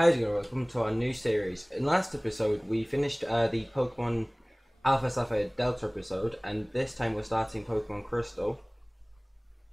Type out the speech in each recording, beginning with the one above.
How's it going? Welcome to our new series. In last episode, we finished uh, the Pokemon Alpha Sapphire Delta episode, and this time we're starting Pokemon Crystal.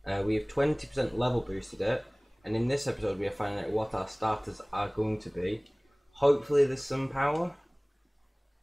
Uh, we have 20% level boosted it, and in this episode, we are finding out what our starters are going to be. Hopefully, there's some power,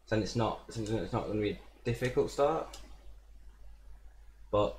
since it's not, since it's not going to be a difficult start. But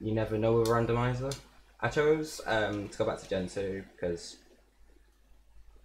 you never know with a randomizer. I chose um, to go back to Gen 2 because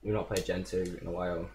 we've not played Gen 2 in a while.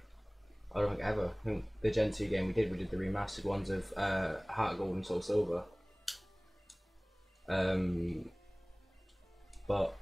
I don't think ever. I think the Gen 2 game we did, we did the remastered ones of uh, Heart Gold and Soul Silver. Um, but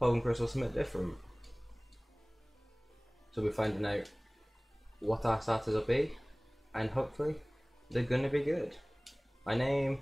Pokemon Crystal is something different. So we're finding out what our starters will be, and hopefully they're gonna be good. My name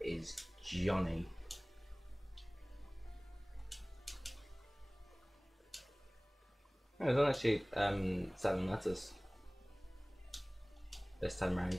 is Johnny. There's only actually um, seven letters this time round.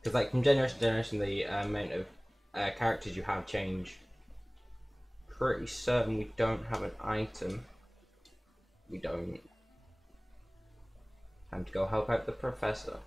Because like from generation to generation, the uh, amount of uh, characters you have change. Pretty certain we don't have an item. We don't. Time to go help out the professor.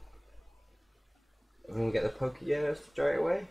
We're gonna get the Pokegear straight away.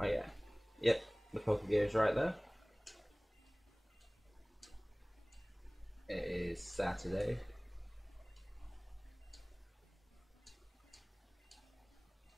Oh yeah, yep, the Pokegear is right there. It is Saturday.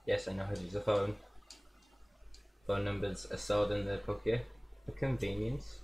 Yes, I know how to use a phone. Phone numbers are sold in the Poké for convenience.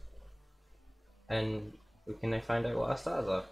And we can now find out what our stars are.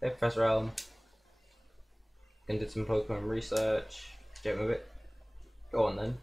Hey, Professor Elm. Can do some Pokemon research. Get with it. Go on then.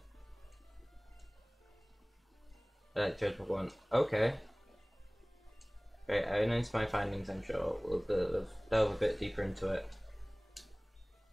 Like Judge Pokemon. Okay. I announced my findings, I'm sure. We'll delve, a bit deeper into it.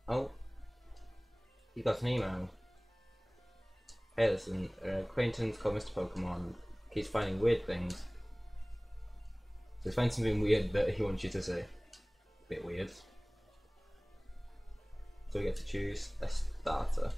Oh. You got an email. Hey, listen, uh, acquaintance called Mr. Pokemon keeps finding weird things. So he's finding something weird that he wants you to say. Bit weird. So we get to choose a starter.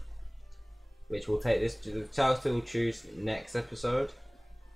Which will take this to the child will choose next episode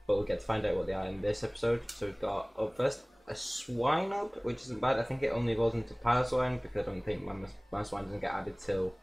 but we'll get to find out what they are in this episode. So we've got up first a Swinub, which isn't bad. I think it only evolves into Piloswine because I don't think my, Mamoswine doesn't get added till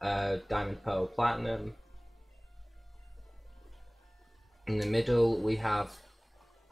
uh, Diamond, Pearl, Platinum. In the middle we have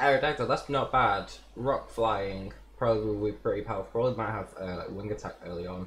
Aerodactyl, that's not bad. Rock Flying, probably will be pretty powerful. Probably might have uh, like Wing Attack early on.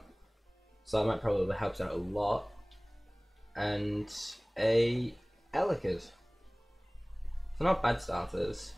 So that might probably help out a lot. And a Elekid. So not bad starters.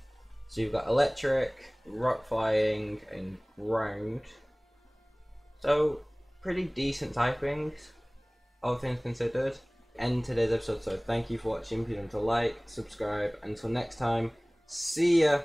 So you've got electric, rock flying, and ground. So pretty decent typings, all things considered. End today's episode. So thank you for watching. Please don't to like, subscribe. Until next time, see ya.